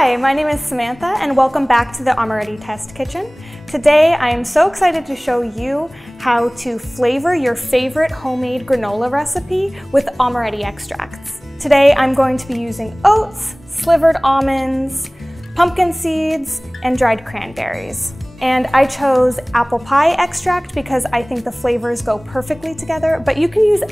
Hi, my name is Samantha and welcome back to the Amoretti Test Kitchen. Today I am so excited to show you how to flavor your favorite homemade granola recipe with Amoretti extracts. Today I'm going to be using oats, slivered almonds, pumpkin seeds, and dried cranberries. And I chose apple pie extract because I think the flavors go perfectly together, but you can use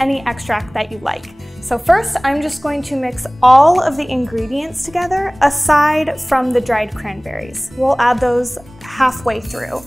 any extract that you like. So first, I'm just going to mix all of the ingredients together aside from the dried cranberries. We'll add those halfway through.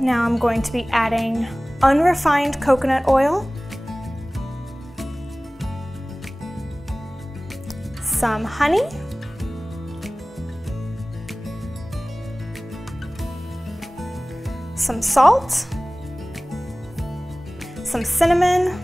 Now I'm going to be adding unrefined coconut oil, some honey, some salt, some cinnamon,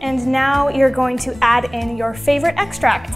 and now you're going to add in your favorite extract.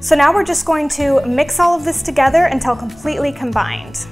So now we're just going to mix all of this together until completely combined.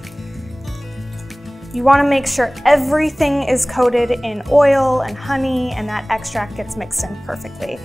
You want to make sure everything is coated in oil and honey and that extract gets mixed in perfectly.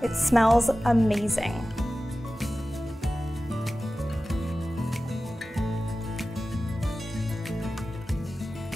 It smells amazing.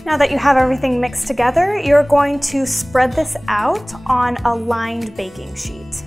Now that you have everything mixed together, you're going to spread this out on a lined baking sheet.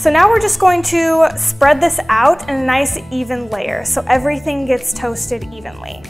So now we're just going to spread this out in a nice even layer so everything gets toasted evenly.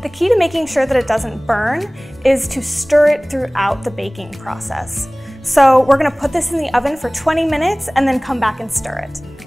The key to making sure that it doesn't burn is to stir it throughout the baking process. So we're gonna put this in the oven for 20 minutes and then come back and stir it.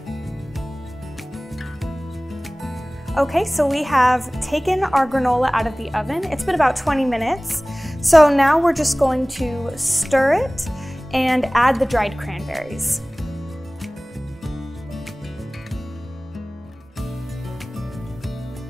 Okay, so we have taken our granola out of the oven. It's been about 20 minutes. So now we're just going to stir it and add the dried cranberries.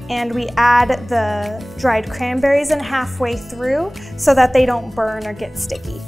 And we add the dried cranberries in halfway through so that they don't burn or get sticky.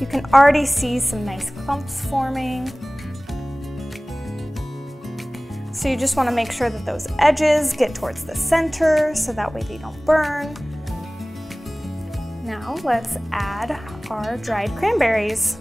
You can already see some nice clumps forming. So you just wanna make sure that those edges get towards the center so that way they don't burn. Now let's add our dried cranberries.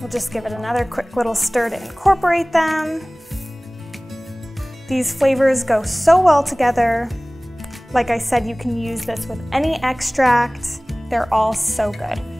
We'll just give it another quick little stir to incorporate them. These flavors go so well together. Like I said, you can use this with any extract. They're all so good.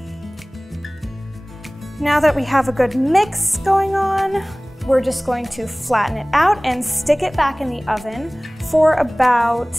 Now that we have a good mix going on, we're just going to flatten it out and stick it back in the oven for about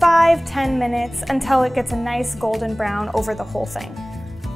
five, 10 minutes until it gets a nice golden brown over the whole thing.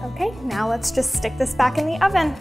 Okay, now let's just stick this back in the oven.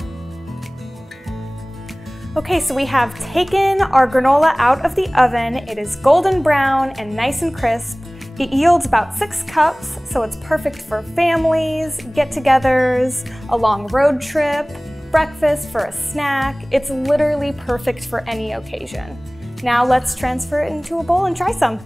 Okay, so we have taken our granola out of the oven. It is golden brown and nice and crisp. It yields about six cups, so it's perfect for families, get-togethers, a long road trip, breakfast for a snack. It's literally perfect for any occasion. Now let's transfer it into a bowl and try some.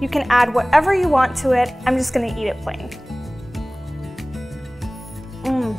You can add whatever you want to it. I'm just gonna eat it plain. Mmm,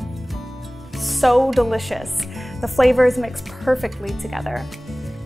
so delicious. The flavors mix perfectly together.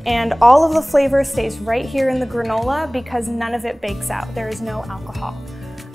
And all of the flavor stays right here in the granola because none of it bakes out. There is no alcohol.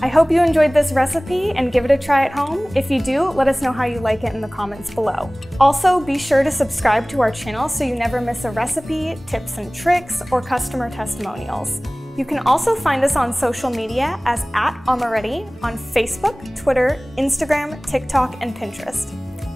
I hope you enjoyed this recipe and give it a try at home. If you do, let us know how you like it in the comments below. Also, be sure to subscribe to our channel so you never miss a recipe, tips and tricks, or customer testimonials. You can also find us on social media as at Amoretti on Facebook, Twitter, Instagram, TikTok, and Pinterest.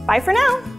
Bye for now!